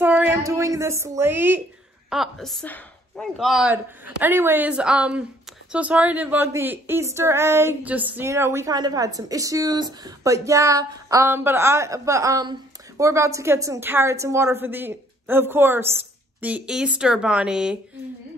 sorry I'm doing this late. Uh, so, oh my god. Anyways, um, so sorry to vlog the Easter egg. Just, you know, we kind of had some issues. But yeah, um, but I, but, um, we're about to get some carrots and water for the, of course, the Easter bunny.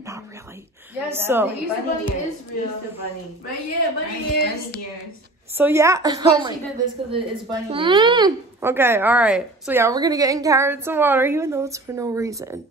Not really. Yes, So- the Easter bunny is real. Easter bunny. Right, yeah, bunny ears. Bunny ears. So yeah. Oh my she did this because it's bunny. Mm. Okay, all right. So yeah, we're gonna get in carrots and water, even though it's for no reason.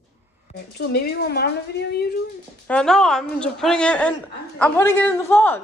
So maybe one more on the video you doing? Uh, no, I'm just putting it in. I'm putting it in the vlog.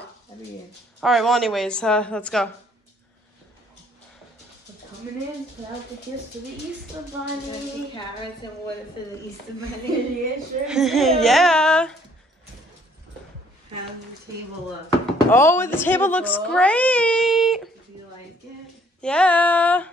All right. Well, anyways, uh, let's go. We're Coming in, put out the kiss for the Easter bunny. carrots and water for the Easter bunny. yeah, sure. yeah. How the table look? Oh, the table looks great. Do you like it? Yeah.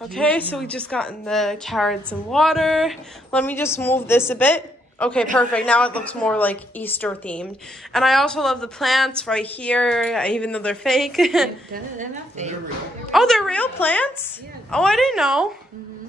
Okay, so we just gotten the carrots and water. Let me just move this a bit. Okay, perfect. Now it looks more like Easter themed. And I also love the plants right here, even though they're fake. They're, they're not fake. Oh, oh, they're real plants? Yeah. Oh, I didn't know. Mm-hmm.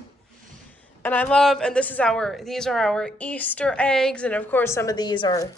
And I love, and this is our, these are our Easter eggs. And of course, some of these are,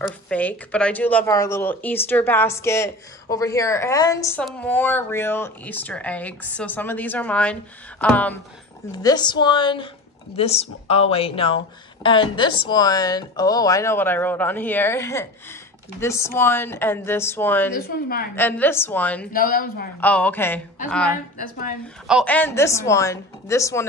are fake. But I do love our little Easter basket over here. And some more real Easter eggs. So some of these are mine. Um, this one, this, oh wait, no. And this one, oh, I know what I wrote on here. this one and this one. This one's mine. and this one. No, that was mine. Oh, okay. That's Uh, mine. That's mine. Oh, and this one. This one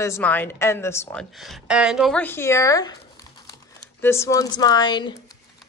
is mine, and this one. And over here, this one's mine.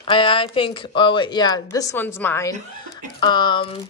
I, I think, oh wait, yeah, this one's mine. Um,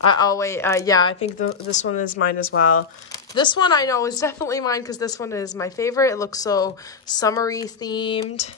I, oh wait, uh, yeah, I think the, this one is mine as well. This one I know is definitely mine because this one is my favorite. It looks so summery themed.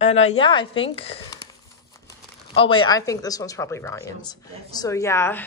And uh, yeah, I think, oh wait, I think this one's probably Ryan's. So yeah.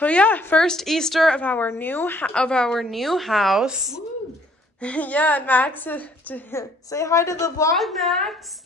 Oh yeah, first Easter of our new of our new house. yeah, Max, say hi to the vlog, Max.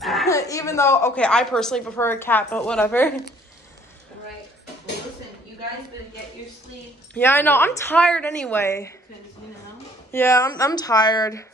Even though, okay, I personally prefer a cat, but whatever. Alright. Well, listen, you guys better get your sleep. Yeah, I know. I'm tired anyway. You know. Yeah, I'm, I'm tired.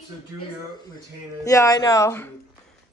So do your retainers. Yeah, I know.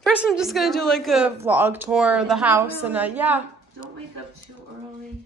First, I'm just gonna do like a vlog tour of the house, and uh, yeah. Don't wake up too early.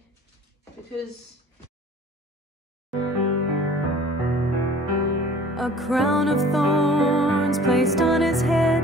Because A crown of thorns placed on his head.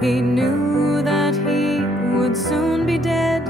He knew that he would soon be dead.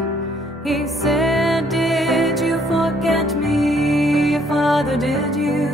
He said, Did you forget me, Father? Did you?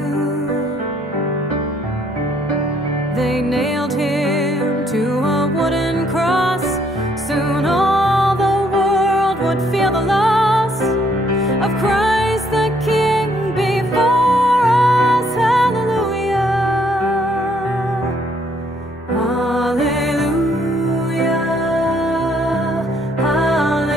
They nailed him to a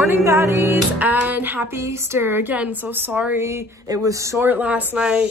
morning, baddies, and happy Easter again. So sorry it was short last night.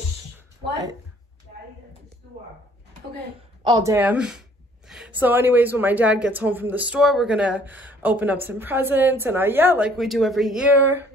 What? Okay. Oh, damn. So anyways, when my dad gets home from the store, we're gonna open up some presents and uh, yeah, like we do every year.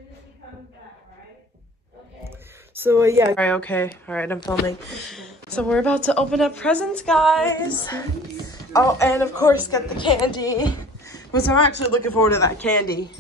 So uh, yeah. All right, okay. All right, I'm filming. So we're about to open up presents, guys. Oh, and of course get the candy. Which I'm actually looking forward to that candy.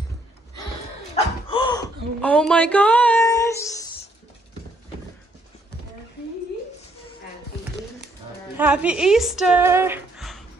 oh my gosh. Happy Easter.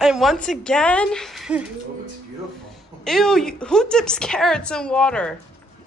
And once again, Oh, it's beautiful. ew, you, who dips carrots in water?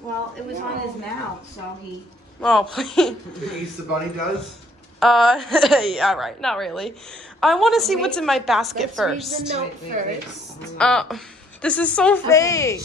Well, it was on his mouth, so he. Oh, please. The Easter Bunny does? Uh, yeah, right. Not really. I want to see what's in my basket Let's read first. the note first. Uh, this is so fake.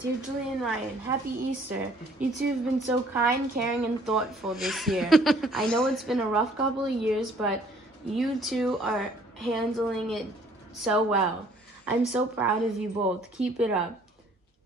Dear Julie and Ryan, happy Easter. You two have been so kind, caring, and thoughtful this year. I know it's been a rough couple of years, but you two are handling it so well. I'm so proud of you both. Keep it up.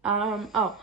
Um, oh,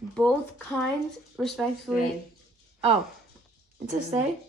both kind, respectfully. Oh, it's a stay?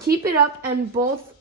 Keep it up and both,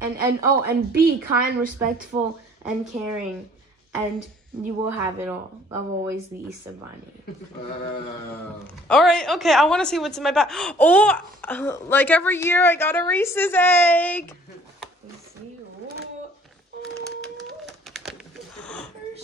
and, and, oh, and be kind, respectful, and caring. And you will have it all. I'm always the Easter Bunny. Uh, All right, okay. I want to see what's in my bag. Oh, uh, like every year, I got a Reese's egg.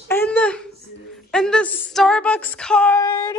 And the and the Starbucks card.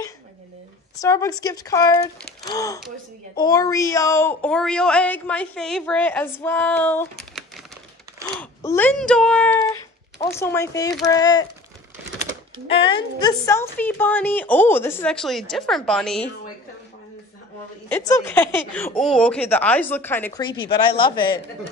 Starbucks gift card. Oreo, Oreo egg, my favorite as well. Lindor, also my favorite. And the selfie bunny. Oh, this is actually a different bunny. No, I couldn't find this. Well, the Easter It's okay. Oh, okay. The eyes look kind of creepy, but I love it.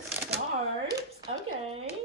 Stars. Okay.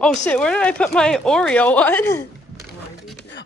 Oh shit, where did I put my Oreo one?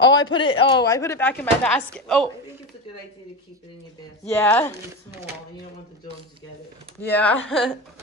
Oh, I put it. Oh, I put it back in my basket. Oh, I think it's a good idea to keep it in your basket. yeah, It's small, and you don't want the dogs to get it. yeah,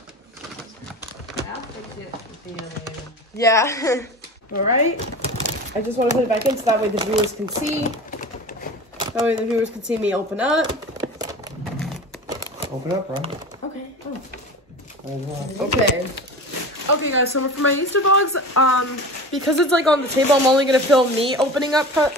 I'll fix it the other end. yeah. All right. I just want to put it back in so that way the viewers can see. That way the viewers can see me open up. open up, right? Okay. Okay. Okay, guys. So for my Easter vlogs, um, because it's like on the table, I'm only gonna film me opening up. Pu-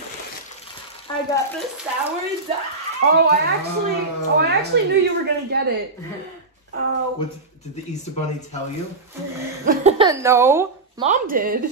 I got the sour dye. oh, I actually. Oh, I actually knew you were gonna get it. Oh. What did the Easter Bunny tell you? no, mom did.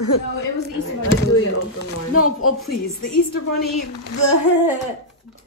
No, it was the Easter Bunny. Let's do the open one. No, oh please, the Easter Bunny. The.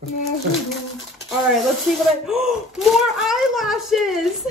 All right, let's see what I. More eyelashes.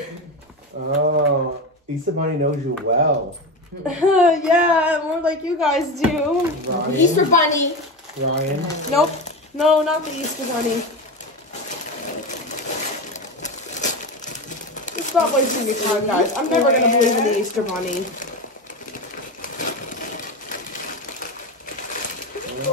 Oh, Easter Bunny knows you well. yeah, more like you guys do. Ryan. Easter Bunny. Ryan. Nope. No, not the Easter Bunny. Stop wasting your time, guys. I'm never gonna believe in the Easter Bunny.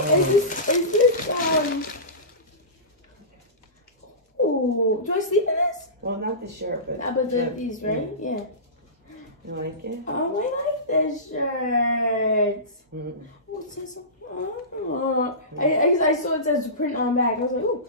Is this, is this, um. Ooh, do I sleep in this? Well, not the shirt, but. Ah, but the, these, right? Yeah. You like it? Oh, I like this shirt. Mm. Oh, it says, oh. I, I, 'cause I saw it says print on back. I was like, ooh,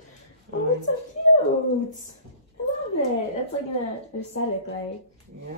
oh, it's so cute. I love it. That's like an aesthetic, like. Yeah.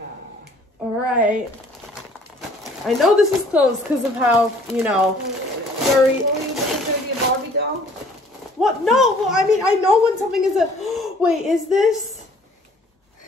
All right. I know this is closed because of how you know very. Well, you gonna be a Barbie doll? What? No. Well, I mean, I know when something is a. Wait, is this?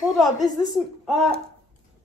Hold up. Is this? Uh,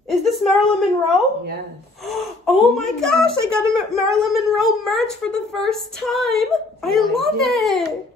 is this Marilyn Monroe? Yes. Oh my gosh! I got a Marilyn Monroe merch for the first time. I love it.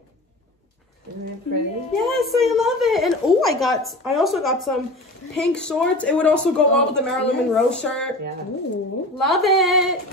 Isn't it pretty? Yes, I love it. And oh, I got. I also got some pink shorts. It would also go well oh, with the Marilyn Monroe shirt. Yeah. Love it.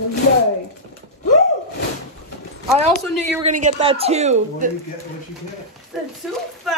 Yay. I also knew you were gonna get that too. What did you get? What did you get? The super.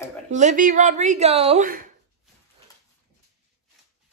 Everybody. Livy Rodrigo.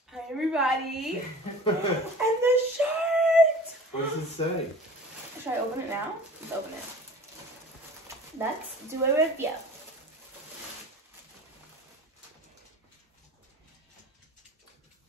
Hi, everybody. And the shirt. What does it say? Should I open it now? Let's open it. Let's do it with you.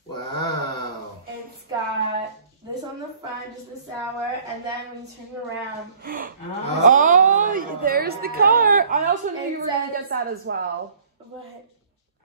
Wow. It's got this on the front, just the sour, and then when you turn it around, Oh, there's the car. I also knew It you were gonna says- get that as well. what?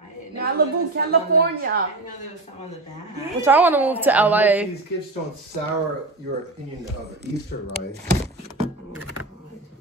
I didn't know Malibu, there was some on the- California. I didn't know there was some on the back. Which I want to move to LA. These gifts don't sour your opinion of Easter, right?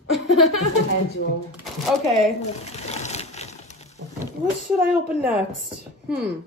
Schedule. Okay. What should I open next? Hmm.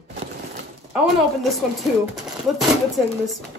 I want to open this one too. Let's see what's in this.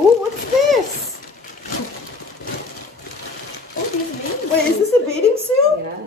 Oh, what's this? Oh, these are me. Wait, Wait, is this a bathing suit? Yeah.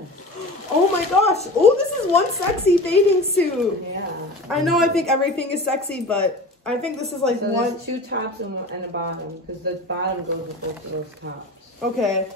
Oh my gosh. Oh, this is one sexy bathing suit. Yeah. I know I think everything is sexy, but I think this is like So one. two tops and, one, and a bottom because the bottom goes with both of those tops. Okay.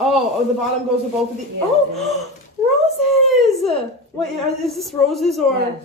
Oh, oh, the bottom goes with both of the. Yeah, oh, roses. Wait, are- is this roses or Yes.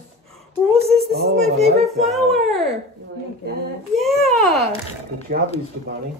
roses? This Oh, is my favorite like that. flower. You like that? Yeah. Good job, Easter Bunny.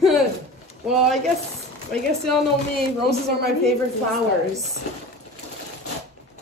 well, I guess I guess y'all know me. Roses are my favorite flowers.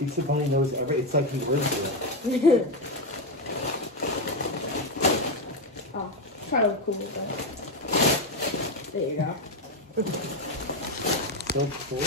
Easter Bunny knows every. It's like he lives there. Oh, try to look cool with that. There you go. So cool.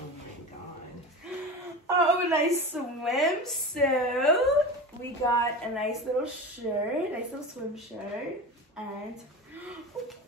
Oh my god. Oh, nice swimsuit. We got a nice little shirt, nice little swim shirt, and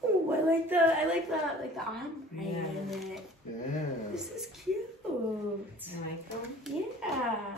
oh, I like the I like the like the ombre in it. Yeah. This is cute. You like them? Yeah.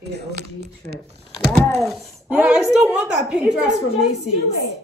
Your OG trips. Yes. Yeah, oh, I still want that pink dress from Just Macy's. it.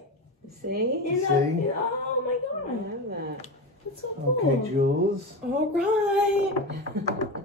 See? In See? the- oh my god. I god, have that. that's so cool. Okay, Jules. All right.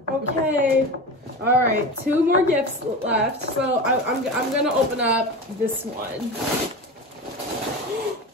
Okay. All right. Two more gifts left. So I, I'm I'm gonna open up this one.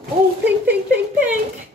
Oh, pink, pink, pink, pink.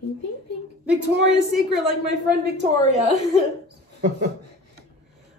Pink, pink, pink. Victoria's Secret, like my friend Victoria.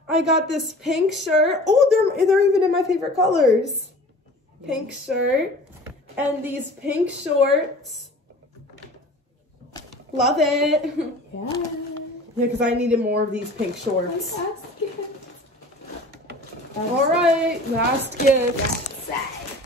I got this pink shirt. Oh, they're they're even in my favorite colors. Pink shirt and these pink shorts. Love it. Yeah. Yeah, because I needed more of these pink shorts. All right, last gift.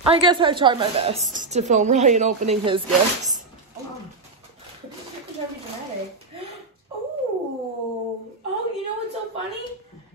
I guess I tried my best to film Ryan opening his gifts. Oh, oh, you know what's so funny?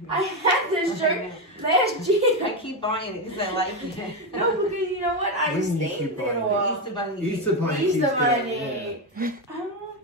I had this shirt last year. I keep buying it because I like it. No, because you know what? I When you stayed there buying a it? while. Easter bunny. Easter Bunny. keeps Easter getting- money. Oh,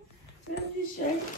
is that this shirt?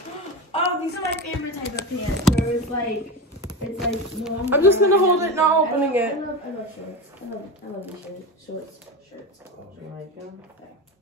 Oh, these are my favorite type of pants. Where it's like, it's like. No, I'm just gonna hold it, not I opening love, it. I love, I love shorts. I love, I love these shirts. Shorts, shirts. Oh, you like them?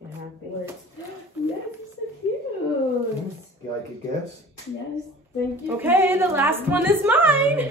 You happy? Shorts. Yes, it's so cute. You like your gifts? Yes, thank you. Okay, the last one is mine.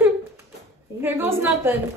Here goes nothing.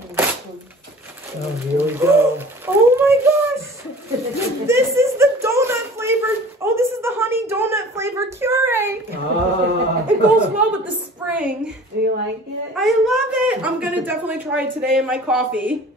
Oh, here we go. Oh my gosh! this is the donut flavored. Oh, this is the honey donut flavored Keurig. Ah. It goes well with the spring. Do you like it? I love it. I'm gonna definitely try it today in my coffee.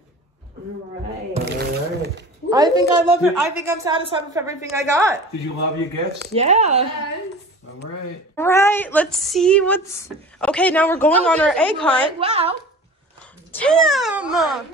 Alright. All right. I think I love it. I think I'm satisfied with everything I got. Did you love your gifts? Yeah. Yes. All right. All right, let's see what's. Okay, now we're going on our egg hunt. Wow. Tim! I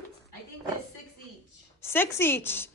think there's six each. Six each.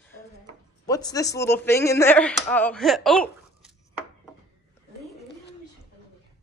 What's this little thing in there? Oh, oh.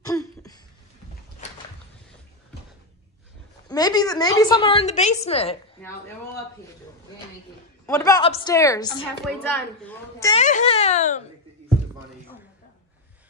Maybe, maybe some are in the basement. Now they're all up here. We're gonna make it. What about upstairs? I'm halfway done. Damn! The Easter Bunny.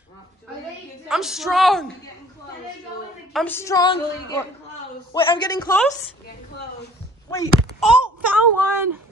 Well, Julie, I'm strong. You're getting close. Julie. I'm strong. Julie, you're getting close. Wait, I'm getting close? You're getting close. Wait. Oh, found one.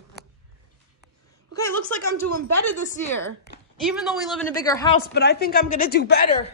Okay, looks like I'm doing better this year. Even though we live in a bigger house, but I think I'm gonna do better.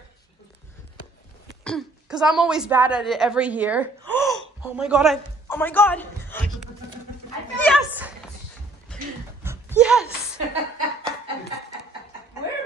Cause I'm always bad at it every year. Oh my god, I oh my god. Yes! Yes!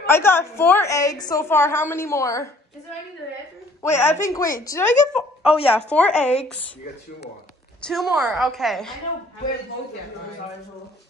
I got four eggs so far. How many more? Is there any in the bathroom? Wait, I think wait, did I get four? Oh yeah, four eggs. You got two more. Two more, okay. I know where both of yours are.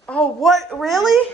Oh what really?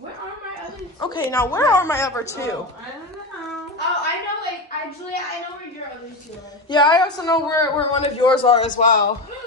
Where are my other two? Okay, now where are my other two? Oh, I don't know. Oh, I know, like, actually, I know where your other two are. Yeah, I also know where, where one of yours are as well.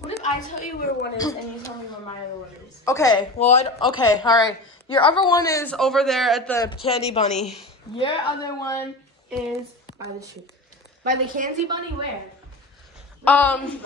What if I tell you where one is and you tell me where my other one is? Okay, well, I, d- okay, all right. Your other one is over there at the Candy Bunny. Your other one is by the shoe. By the candy bunny, where? Um,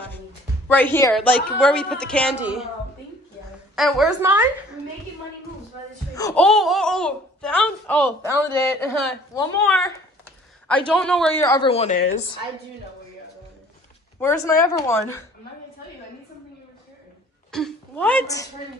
right here, like where we put the candy. Oh, thank you. And where's mine? We're making money moves by the tree. Oh, oh, oh, found, oh, found it. one more. I don't know where your other one is. I do know where your other one is. Where's my other one? I'm not gonna tell you. I need something in return. What? Return.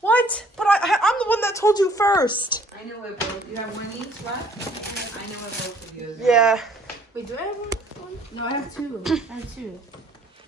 What? But I, I I'm the one that told you first. I know where both, you have one each left? I know where both of you is. Yeah. Wait, do I have one? One? No, I have two. I have two.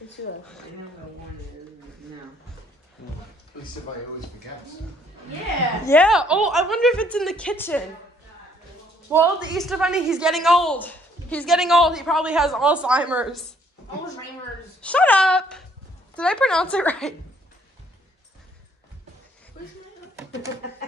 I have two left. I know where one is, no. At least if I always forgets. Yeah. Yeah. Oh, I wonder if it's in the kitchen. Well, the Easter Bunny, he's getting old. He's getting old. He probably has Alzheimer's. Alzheimer's. Shut up. Did I pronounce it right?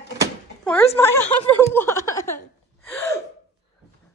Where's my other one?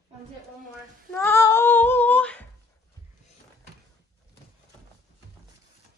One, get one more. No.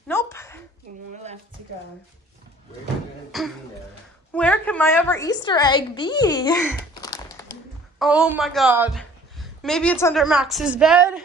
Nope. One more left to go. Where did it be there? Where can my other Easter egg be? Oh my god. Maybe it's under Max's bed.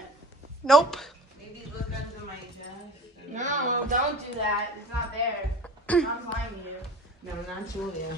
Nope. Maybe look under my desk. No, don't do that. It's not there. I'm lying to you. No, not Julia.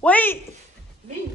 Wait. Me.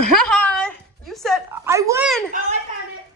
you said I win. Oh, I found it.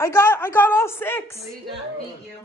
I got I got all Who six. you got beat you?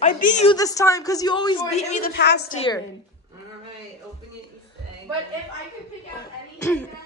I beat you this time because you always Short- beat it me was the a short past year. second. Alright, open your Easter egg. But if I could pick out anything.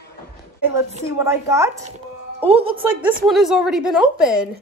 Okay, let's see what I got. Oh, looks like this one has already been open.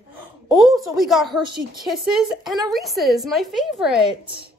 Oh, so we got Hershey Kisses and a Reese's, my favorite.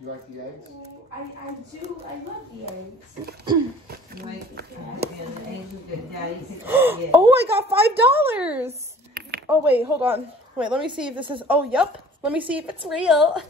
You like the eggs? I, I do. I love the eggs. Wait, yeah, the eggs are good. Yeah, you can yeah. Oh, I got five dollars. Oh wait, hold on. Wait, let me see if this is. Oh, yep. Let me see if it's real.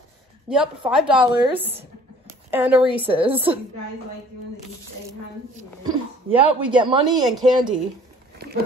Yep, five dollars and a Reese's. You guys like doing the Easter egg hunt? Yep, we get money and candy. All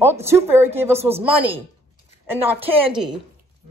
oh, the Tooth Fairy gave us was money and not candy.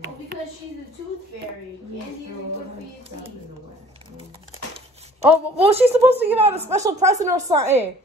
Oh, because she's a tooth fairy. Candy isn't good for your teeth. Oh, well, she's supposed to give out a special present or something.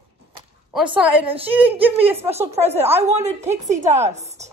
Or something, and she didn't give me a special present. I wanted pixie dust.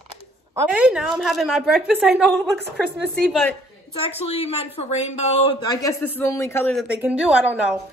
Okay, now I'm having my breakfast. I know it looks Christmassy, but it's actually meant for rainbow. I guess this is the only color that they can do. I don't know.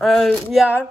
Uh, yeah.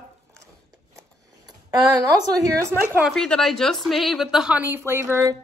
And also, here's my coffee that I just made with the honey flavor.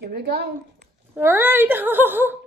Give it a go. All right.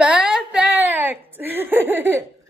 Perfect.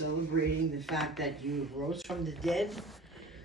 celebrating the fact that you rose from the dead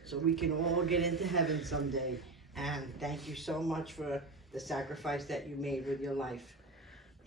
so we can all get into heaven someday. And thank you so much for the sacrifice that you made with your life.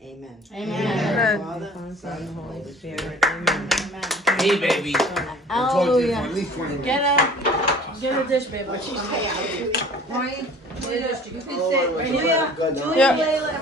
Amen. Amen. Father, Son, Holy Spirit. Amen. Amen. Hey, baby. I told you at least 20 minutes. Get a, get a dish, baby. Ryan, Julia, you can sit. Oh, Julia, good now. Julia, Yeah. Layla,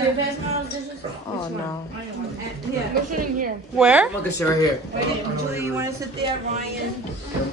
and Ryan are sitting. Oh no. And here, We're sitting here. Where? Look, it's right here. right here. Julia, you want to sit there, Ryan?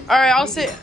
All right, I'll sit.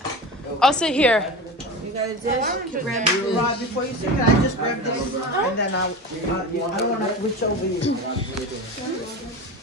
I'll sit here. You got a dish? Grab Rod, before you sit, can I just grab this? And then I'll, uh, I don't want to reach over you.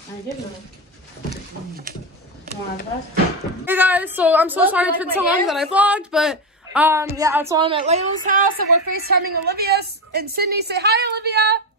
I give it. Hey guys, so I'm so Look, sorry you it's like been so long that I vlogged, but um yeah, so I'm at Layla's house and we're FaceTiming Olivia and Sydney. Say hi, Olivia.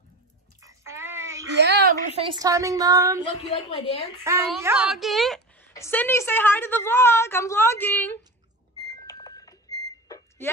Yeah, we're FaceTiming them. Look, you like my dance? And yeah. vlogging. Cindy, say hi to the vlog. I'm vlogging. Yeah,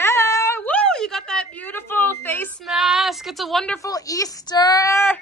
woo! You got that beautiful face mask. It's a wonderful Easter.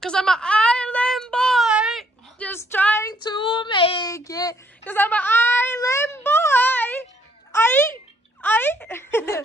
Cause I'm an island boy, just trying to make it. Cause I'm an island boy. I, I.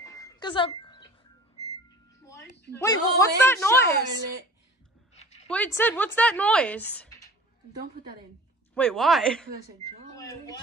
Cause I'm. Wait, what's that noise? Wait, Sid, what's that noise? Don't put that in. Wait, why? Because I Wait,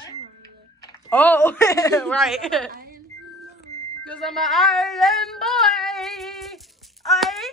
Oh, right. Because I'm an island boy. I.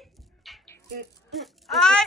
I.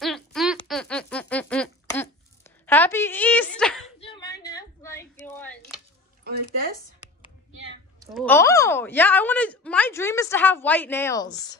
Mm, mm, mm, mm, mm, mm, mm, mm. Happy Easter. Like this? Oh, yeah, I want to. My dream is to have white nails.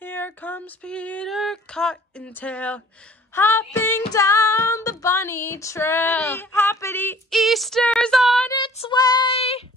Here comes Peter Cottontail, hopping down the bunny trail. Hoppity Easter's on its way.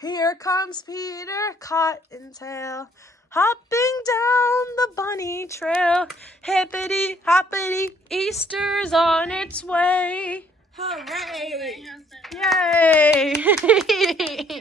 Here comes Peter Cottontail, Hopping down the bunny trail, hippity hoppity, Easter's on its way. Hooray! Yay!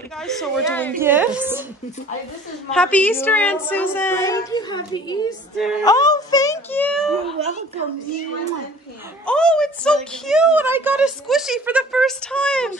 Guys, so we're doing gifts. Happy Easter, Aunt Susan. Thank you. Happy Easter. Oh, thank you. You're Welcome. Oh, it's so cute. I got a squishy for the first time.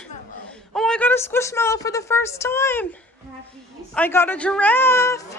Oh, I got a squishmallow for the first time. I got a giraffe.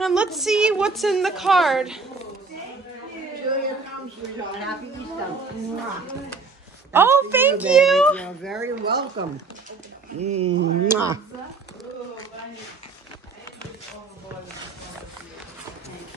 And let's see what's in the card. Oh, thank you. You're very welcome. Mm, mwah.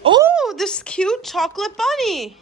Oh, this cute chocolate bunny.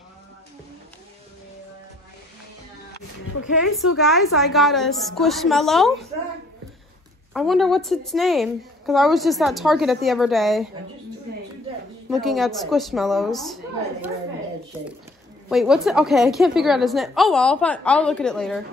Okay, so guys, I got a squishmallow. I wonder what's its name. Because I was just at Target at the other day. Looking at squishmallows. Wait, what's it? Okay, I can't figure out his name. Oh, well, I'll, find, I'll look at it later.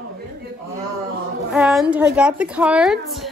And I got the cards.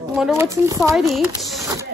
Wonder what's inside each.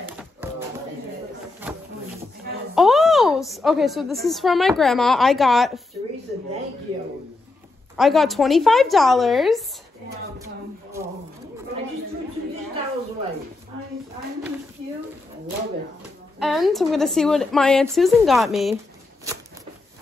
Oh, okay. So this is from my grandma. I got Teresa, thank you. I got twenty five dollars. I just threw two towels away. I love it. And I'm gonna see what my aunt Susan got me.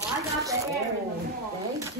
Thank you. Oh, yeah, 'cause I'm going to. I'm gonna go just before Jane.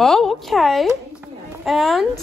Oh, okay. And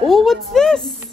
oh, what's this?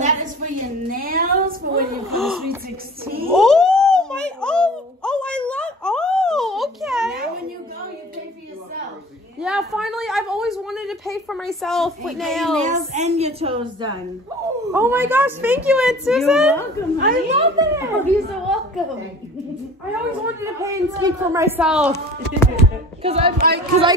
that is for your nails for when you go Sweet 16. Oh my! Oh, oh, I love. Oh, okay. When you go, you pay for yourself. Yeah, finally, I've always wanted to pay for myself with Get your nails. nails and your toes done. Oh my gosh! Thank you, Aunt Susan. You're welcome, I honey. love it. Oh, you're so welcome. I always wanted to pay and speak for myself. Cause I, I, cause I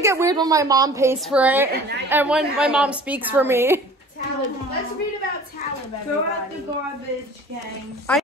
get weird when my mom pays for it, and when my mom speaks for me. Let's read about Talib, Throw out the garbage, gang. I.